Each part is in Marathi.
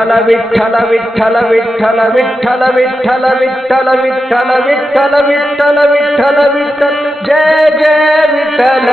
विठ्ठल विठ्ठल विठ्ठल विठ्ठल विठ्ठल विठ्ठल विठ्ठल विठ्ठल विठ्ठल विठ्ठल विठ्ठल विठ्ठल जय जय विठ्ठल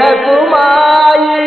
रघुमाई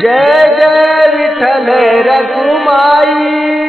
जय जय विठ्ठल रघुमाई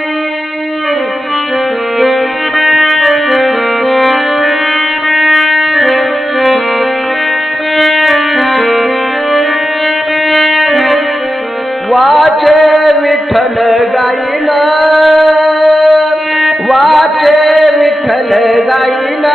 वाचे विठ्ठल गाईन.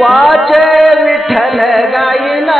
वाचे विठ्ठल गाईन.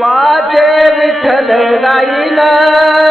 वाचे विठ्ठल गाईना.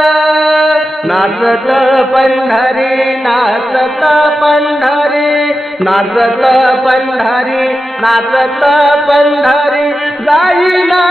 नाचत पंढरी नाचत पंढरी नाचत पंढरी नाचत पंढरी जाईना.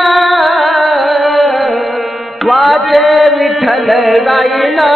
वाजे विठ्ठल गाईना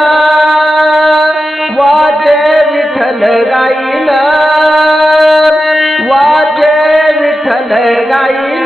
वाजे विठ्ठल गाईना वाजे विठ्ठल गाईना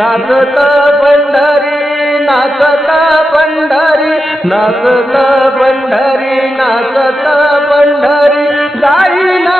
नाचत पंढरी नाचत पंढरी नाचत पंढरी नाचत पंढरी. गाईना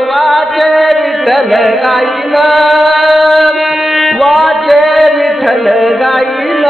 वाचे विठ्ठल गाईना. वाचे विठ्ठल गाईना.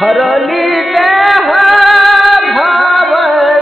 हरली देह भाव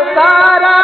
सारा।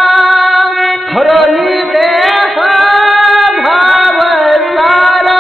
हरली देह भाव सारा।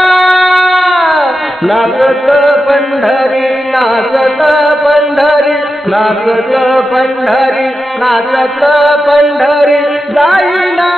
नाचत पंढरी नाचत पंढरी। नाचत पंढरी नाचत पंढरी। जाईना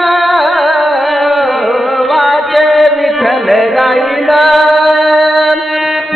वाचे विठ्ठल गाईना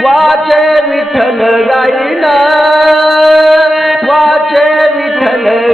वाचे विठ्ठल गाईना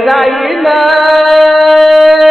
gai na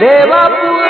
देवापुरबाई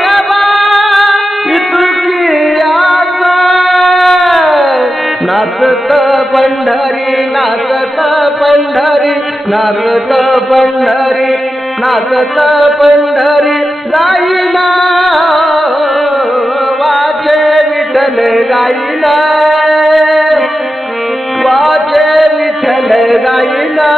नाचत पंढरी नाचत पंढरी नाचत पंढरी नाचत पंढरी जाईना वाचे विठले जाईना विठल गाईना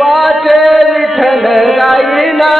वाटे विठल गाईना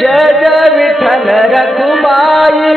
जय जय विठल रखुमाई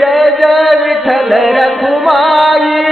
जय जय विठल रखुमाई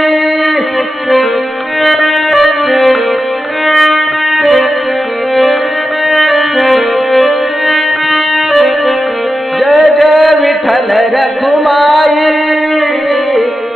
विठ्ठल रघुमाई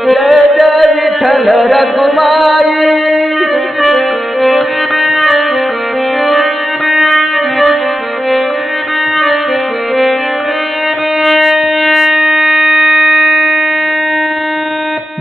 जय जय विठ्ठल रघुमाई.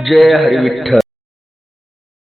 जय हरी विठ्ठल